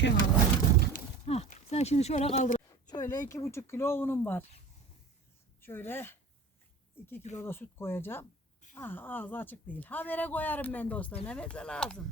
şey var. Hah, sen şimdi şöyle kaldır. Şöyle iki buçuk kilo unum var. Şöyle iki kilo da süt koyacağım. Ah, ağzı açık değil. Habere koyarım ben dostlar. Ne mesela lazım.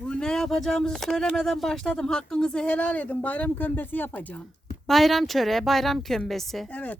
Bu ne yapacağımızı söylemeden başladım. Hakkınızı helal edin. Bayram kömbesi yapacağım. Bayram çöreği, bayram kömbesi. Evet.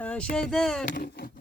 Ee, şeyde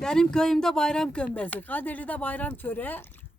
benim köyümde bayram kömbesi. Kadirli'de bayram çöreği.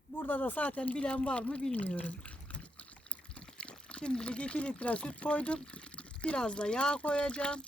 Burada da zaten bilen var mı bilmiyorum. Şimdilik 2 litre süt koydum. Biraz da yağ koyacağım.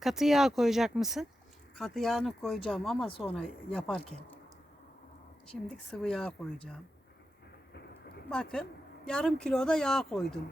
Katı yağ koyacak mısın? Katı yağını koyacağım ama sonra yaparken. Şimdilik sıvı yağ koyacağım. Bakın yarım kilo da yağ koydum.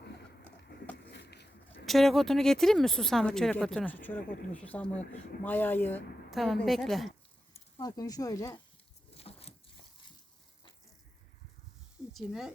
Çörek otunu getireyim mi susamı Tabii çörek getir, otunu? Çörek otunu, susamı, mayayı. Tamam, Evet, bekle. hepsini. Bakın şöyle. içine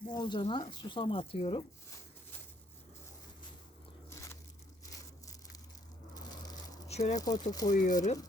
bolcana susam atıyorum. Çörek otu koyuyorum.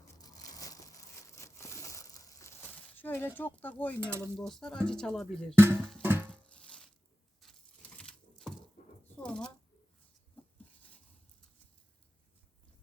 Şöyle çok da koymayalım dostlar. Acı çalabilir. Sonra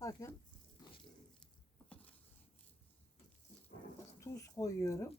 bakın tuz koyuyorum.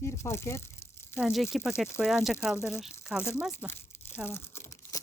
Bir paket Bence iki paket koy ancak kaldırır. Kaldırmaz mı? Tamam.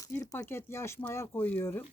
bir paket yaş maya koyuyorum.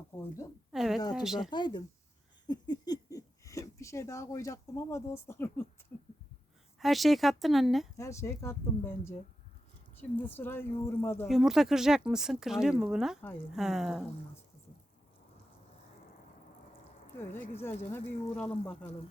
Da koydum. Evet, Daha her tuz şey. ataydım. bir şey daha koyacaktım ama dostlar unuttum. Her şeyi kattın anne. Her şeyi kattım bence. Şimdi sıra yoğurmada. Yumurta kıracak mısın? Kırılıyor Hayır. mu buna? Hayır. Ha. olmaz kızım. Şöyle güzelce bir yoğuralım bakalım.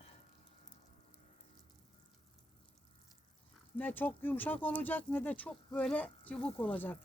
Ne çok yumuşak olacak ne de çok böyle çubuk olacak.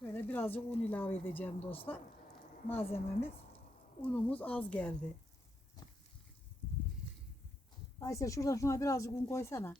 Şöyle birazcık un ilave edeceğim dostlar. Malzememiz unumuz az geldi. Aysel şuradan şuna birazcık un koysana.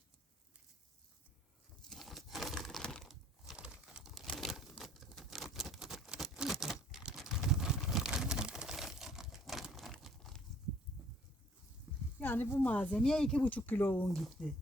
Yani bu malzemeye iki buçuk kilo un gitti.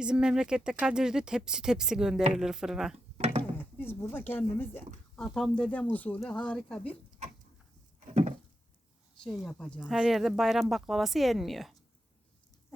Bizim memlekette Kadir'de tepsi tepsi gönderilir fırına. Evet, biz burada kendimiz atam dedem usulü harika bir şey yapacağız. Her yerde bayram baklavası yenmiyor.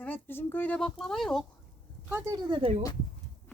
Evet, bizim köyde baklava yok. Kadirli'de de yok.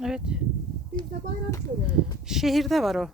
Evet. Bizde bayram çöreği. Şehirde var o.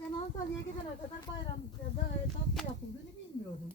Ben Antalya'ya gidene kadar bayramda e, tatlı yapıldığını bilmiyordum.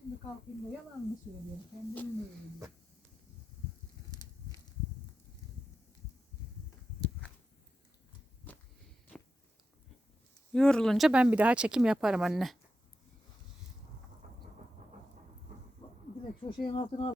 Şimdi kalkayım da yalan mı söylüyorum? Kendimi mi övüyorum? Yoğrulunca ben bir daha çekim yaparım anne. Direkt şu şeyin altına al.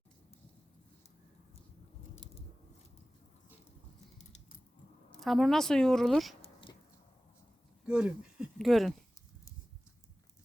Hamur nasıl yoğrulur? Görün. Görün.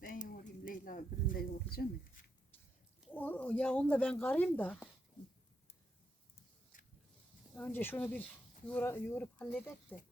Ben yoğurayım Leyla öbürünü de yoğuracağım ya. O, ya onu da ben karayım da. Önce şunu bir yoğura, yoğurup halledek de.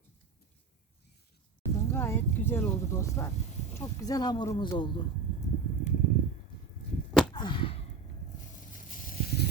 Gayet güzel oldu dostlar. Çok güzel hamurumuz oldu. Ah.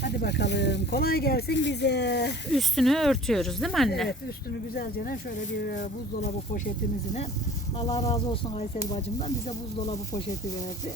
Hadi bakalım. Kolay gelsin bize. Üstünü örtüyoruz değil mi anne? Evet üstünü güzelce şöyle bir e, buzdolabı poşetimizine. Allah razı olsun Aysel bacımdan bize buzdolabı poşeti verdi.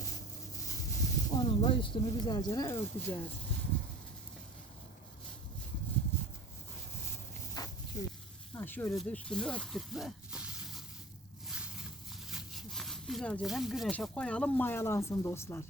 Onunla üstünü güzelce örteceğiz. Şöyle. Ha şöyle de üstünü örttük mü? Güzelce güneşe koyalım mayalansın dostlar.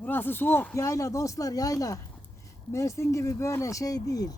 Burası soğuk yayla dostlar yayla. Mersin gibi böyle şey değil.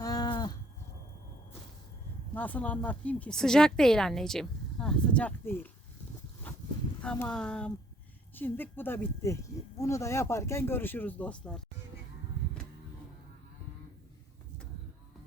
Aa, nasıl anlatayım ki? size? Sıcak değil anneciğim. Ha, sıcak değil. Tamam. Şimdi bu da bitti. Bunu da yaparken görüşürüz dostlar.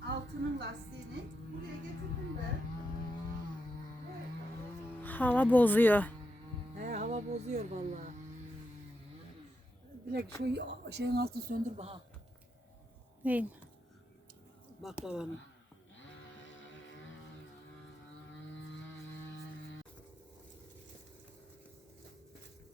Altının lastiğini buraya getirdim de. Hava bozuyor. He, hava bozuyor vallahi. Bilek şu şeyin altını söndür bana. Neyin? Baklavanı.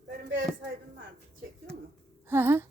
Benim bir ev sahibim var. Çekiyor mu? Hı hı.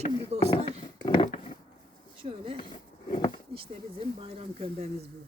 Şimdi dostlar şöyle işte kömbemiz bu.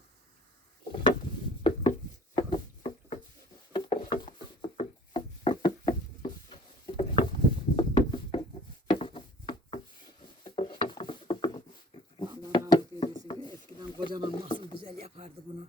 Kocanam nasıl güzel yapardı bunu.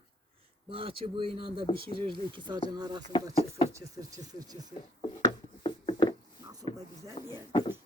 Bağ çubuğuyla da pişirirdi iki sacın arasında çısır çısır çısır çısır. Nasıl da güzel yerdik.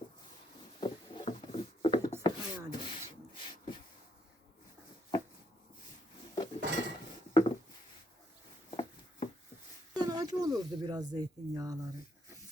Hepsi hayal oldu şimdi. Acı olurdu biraz zeytinyağları.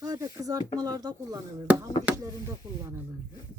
Sadece kızartmalarda kullanılırdı, hamur işlerinde kullanılırdı.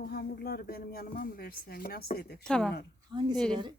O hamurları benim yanıma mı versen? Nasıl edek Tamam. şunları? Hangisileri? Verin.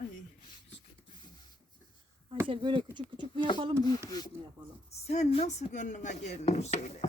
Ay, Aysel böyle küçük küçük mü yapalım, büyük büyük mü yapalım? sen nasıl gönlüne gelir söyle.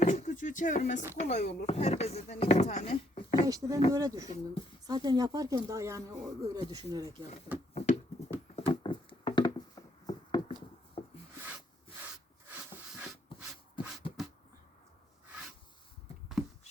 Küçük küçüğü çevirmesi kolay olur. Her bezeden iki tane. Ya işte ben de öyle düşündüm. Zaten yaparken daha yani o- öyle düşünerek yaptım.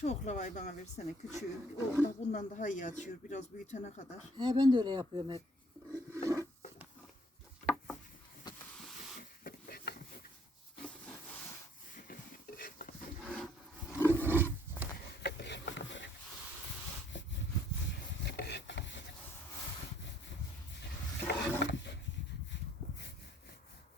Şu oklavayı bana versene küçüğü. O da bundan daha iyi açıyor. Biraz büyütene kadar. He ben de öyle yapıyorum hep.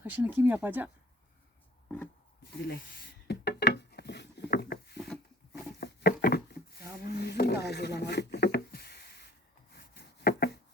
Bunun nakışını kim yapacak? Dilek. Ya bunun yüzünü de hazırlamadık.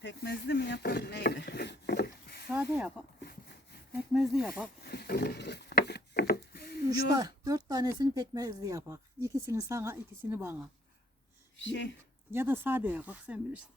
Pekmezli mi yapalım neyle? Sade yapak. Pekmezli yapak. Üç Yok. ta- dört tanesini pekmezli yapak. İkisini sana, ikisini bana. Şey, Ya da sade yapak sen bilirsin.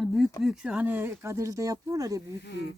Hani büyük büyük hani Kadir'de yapıyorlar ya büyük büyük.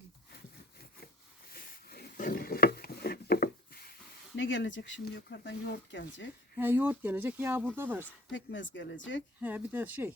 ne gelecek şimdi yukarıdan yoğurt gelecek. He yoğurt gelecek ya burada var. Pekmez gelecek. He bir de şey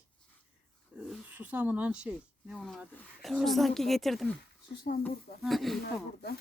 e, susamla şey ne onun adı? Dur sanki getirdim. Susam burada. Ha, iyi, tamam. burada.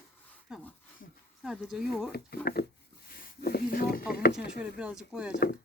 Tamam. Sadece yoğurt. Bir yoğurt kabının içine şöyle birazcık koyacak.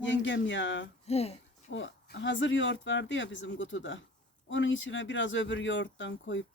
Yengem ya. He. O hazır yoğurt vardı ya bizim kutuda. Onun içine biraz öbür yoğurttan koyup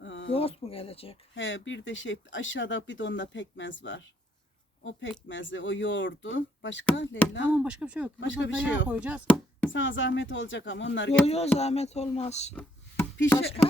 aa, Yoğurt mu gelecek? He bir de şey aşağıda bidonda pekmez var. O pekmezi, o yoğurdu. Başka Leyla? Tamam başka bir şey yok. Başka bir şey yok. koyacağız. Sana zahmet olacak ama onları Yo yo zahmet olmaz. Pişi- Başka?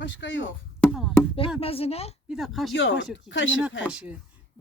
Başka yok. Tamam. Pekmezine bir de kaşık Yok, kaşık. kaşık, yemek he. kaşığı.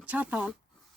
Çatal.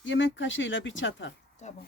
Yemek kaşığıyla bir çatal. Tamam.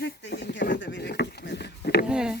Pişirek de yengeme de verek gitmedi. He.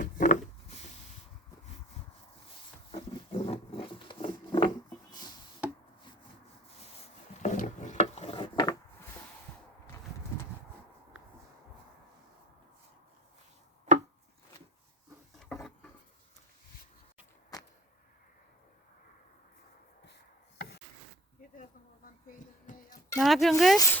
Ne yapıyorsun kız?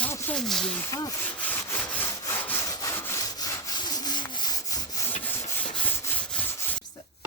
Kalk sen yiyeceksin. Kalk.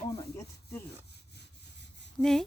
Ona getirtirir. Ne?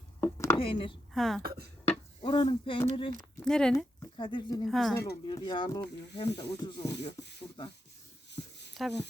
Peynir. Ha. Oranın peyniri Nerenin? Kadirli'nin Ha. güzel oluyor, yağlı oluyor. Hem de ucuz oluyor buradan. Tabii.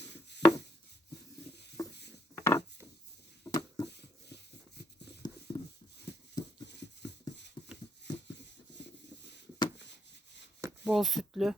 Bol sütlü.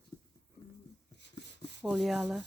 Bol yağlı.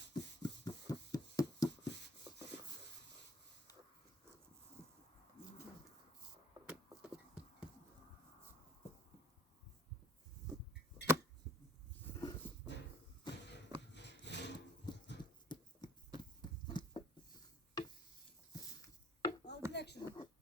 Al şunu.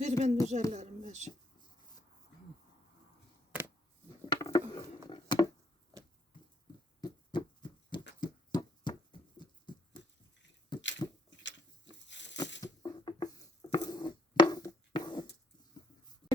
Bir ben düzellerim ver.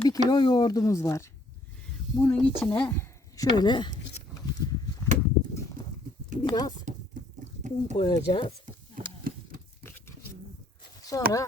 Bir kilo yoğurdumuz var. Bunun içine şöyle biraz un koyacağız. Sonra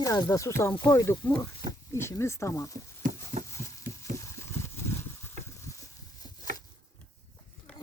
biraz da susam koyduk mu işimiz tamam.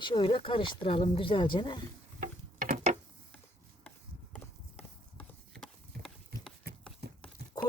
Şöyle karıştıralım güzelce.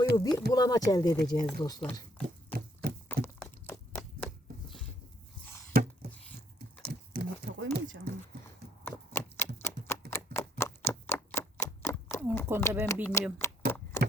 koyu bir bulamaç elde edeceğiz dostlar. Yumurta koymayacağım. Konuda ben bilmiyorum.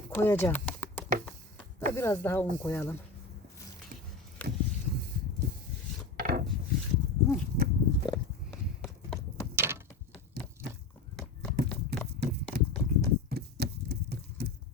Koyacağım. Ve biraz daha un koyalım.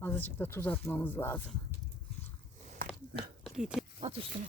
Azıcık da tuz atmamız lazım. Getir. At üstüne.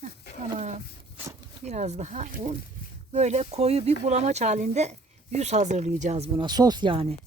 Heh, tamam. Biraz daha un. Böyle koyu bir bulamaç halinde yüz hazırlayacağız buna. Sos yani.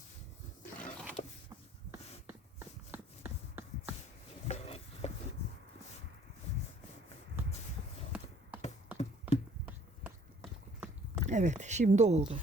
Evet, şimdi oldu.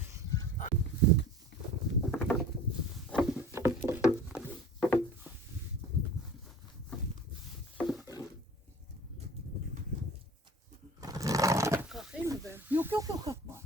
Kalkayım mı ben? Yok yok yok kalkma.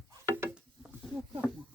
Yok kalkma.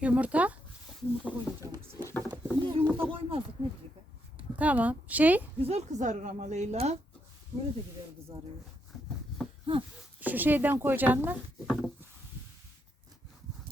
Yumurta. Yumurta koymayacağım. Niye yumurta koymazdık ne bileyim ben. Tamam. Şey, kızarır ama Leyla. Böyle de güzel kızarıyor. şu şeyden koyacaksın mı?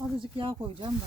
Azıcık yağ koyacağım da.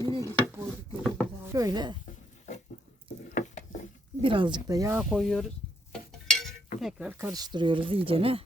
Nereye gidip koyduk daha. Şöyle. Birazcık da yağ koyuyoruz. Tekrar karıştırıyoruz iyicene.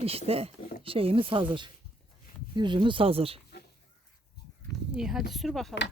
İşte şeyimiz hazır. Yüzümüz hazır. İyi hadi sür bakalım.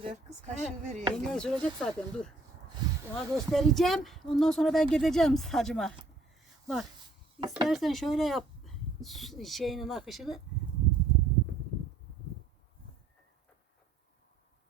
sürer kız kaşığı sürecek zaten dur. Ona göstereceğim. Ondan sonra ben gideceğim sacıma. Bak istersen şöyle yap şeyinin akışını.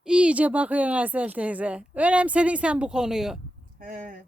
İyice bakıyorsun Asel teyze. Önemsedin sen bu konuyu. He.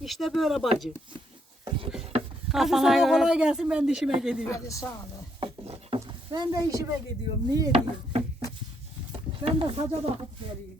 İşte böyle bacı. Hadi Kafana sana göre. kolay gelsin ben de işime gidiyorum. Hadi sağ ol. Ben de işime gidiyorum. Niye diyeyim? Ben de saca bakıp geleyim.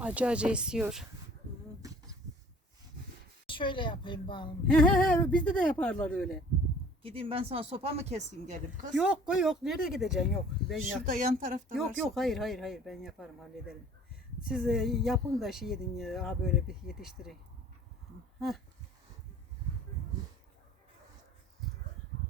Acı acı esiyor. Şöyle yapayım bağım. He he he bizde de yaparlar öyle. Gideyim ben sana sopa mı keseyim gelip kız? Yok yok. Nereye gideceksin? Yok. Ben yap. Şurada yan tarafta var Yok yok sopa. hayır hayır hayır ben yaparım hallederim. Siz e, yapın da şey edin ya ha böyle bir yetiştirin.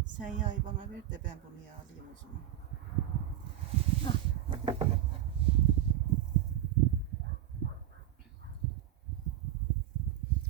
Sen yağı bana ver de ben bunu yağlayayım o zaman.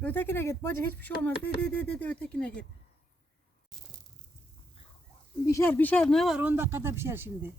Ötekine git bacı hiçbir şey olmaz. De de de de, de ötekine git. Pişer pişer ne var 10 dakikada pişer şimdi.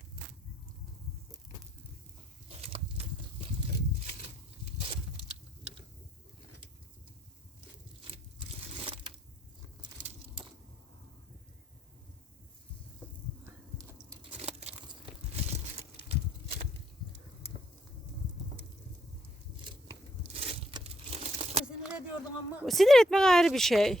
Sinir ediyordun ama. Sinir etmek ayrı bir şey.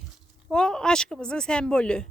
O aşkımızın sembolü.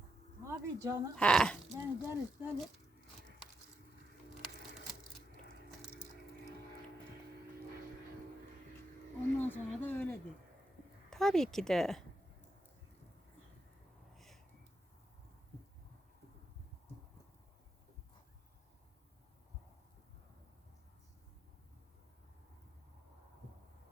Abi canım. Ha. Yani gel gel. Ondan sonra da öyledir. Tabii ki de.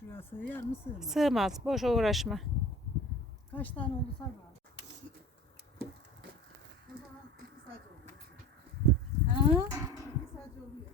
Şuraya sığar mı sığmaz? Sığmaz. Boş uğraşma. Kaç tane oldu say bana. O zaman iki saat oluyor. Ha? İki saat oluyor.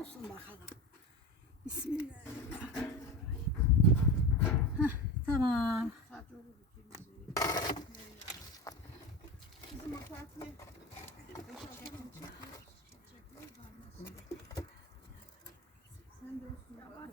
Olsun bakalım. Bismillah. Hah, tamam. Bizim o partiye Sen de üstüne bak.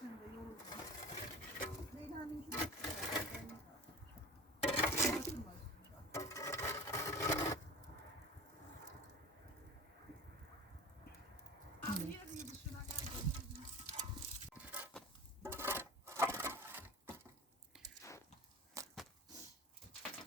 Sen de yoruldun. Leyla'nınki de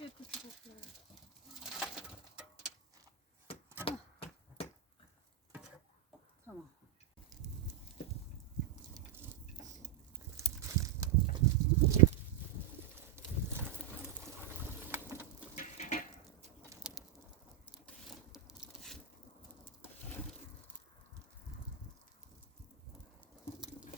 Tamam.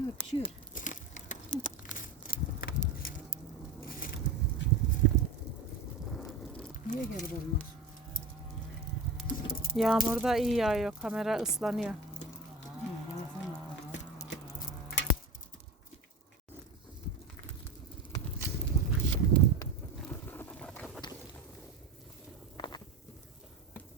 Pişiyor pişiyor. Niye geri dönüyorsun? Yağmurda iyi yağıyor. Kamera ıslanıyor.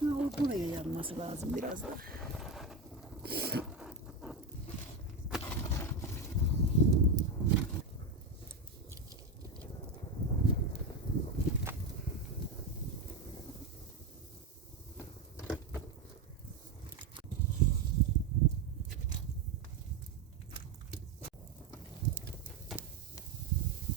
Ha, o buraya yanması lazım biraz da.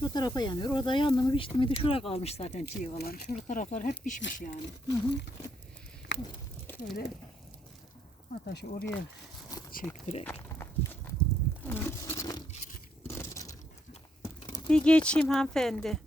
Şu tarafa yanıyor. Orada yandı mı pişti miydi? Şuraya kalmış zaten çiğ olan. Şu taraflar hep pişmiş yani. Şöyle ataşı oraya çektirek. Bir geçeyim hanımefendi.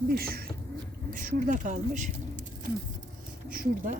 Bir şu- şurada kalmış. Hı. Şurada.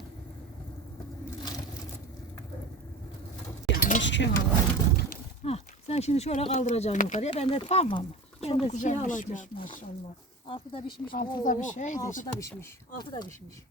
Hah, sen şimdi şöyle kaldıracaksın yukarıya. Ben de Tamam. ben de şey alacağım. maşallah. Altı da pişmiş. Altı da Oo, pişeydi. Altı da pişmiş. Altı da pişmiş.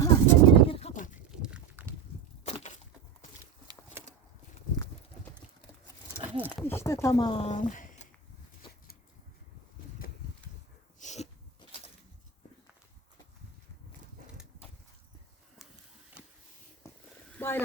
Aha, sen geri geri kapat. İşte tamam.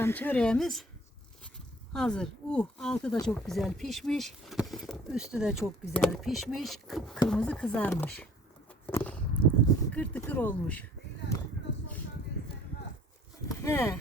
Bayram çöreğimiz hazır. Uh, altı da çok güzel pişmiş. Üstü de çok güzel pişmiş. Kıpkırmızı kızarmış. Tıkır tıkır olmuş. He.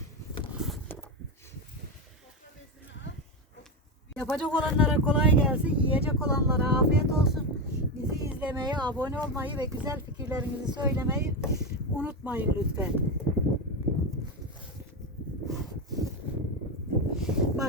Yapacak olanlara kolay gelsin. Yiyecek olanlara afiyet olsun. Bizi izlemeyi, abone olmayı ve güzel fikirlerinizi söylemeyi unutmayın lütfen.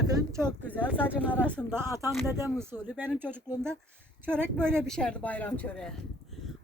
Bakın çok güzel. Sacın arasında atam dedem usulü. Benim çocukluğumda çörek böyle pişerdi bayram çöreği.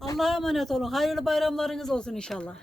Allah'a emanet olun. Hayırlı bayramlarınız olsun inşallah.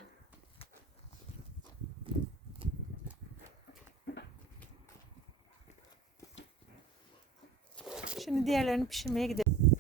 Şimdi diğerlerini pişirmeye gidelim.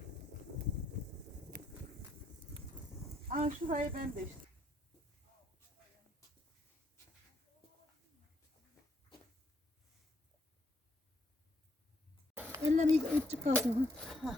Aa şurayı ben de işte. Ellerine ıcık kalsın. Ha.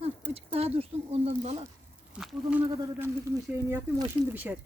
Ha, daha dursun ondan dala. O zamana kadar ben kızımın şeyini yapayım o şimdi pişer.